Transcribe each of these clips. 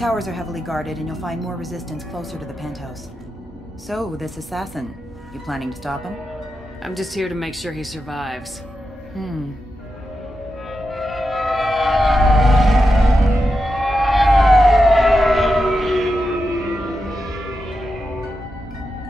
towers are heavily guarded, and you'll find more resistance closer to the penthouse. So, this assassin, you planning to stop him? I'm just here to make sure he survives. Hmm.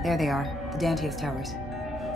There they are, the Dantius towers.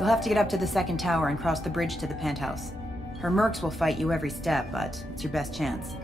You'll have to get up to the second tower and cross the bridge to the penthouse. Her mercs will fight you every step, but it's your best chance.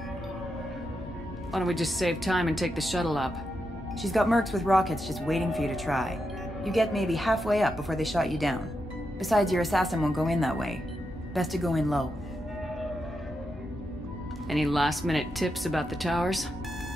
Why don't we just save time and take the shuttle up? She's got mercs with rockets just waiting for you to try. You get maybe halfway up before they shot you down. Besides, your assassin won't go in that way. Best to go in low. Any last minute tips about the towers?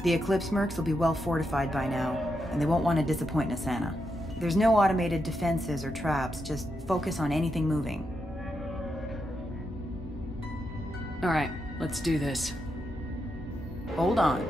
The Eclipse mercs will be well fortified by now, and they won't want to disappoint Nassana. There's no automated defenses or traps, just focus on anything moving. Alright, let's do this. Hold on.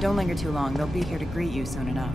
Don't linger too long. They'll be here to greet you soon enough.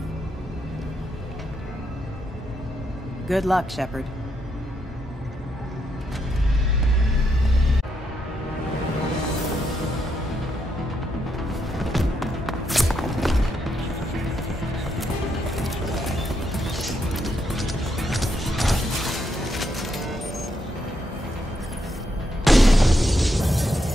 Good luck, Shepard.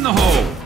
The hole.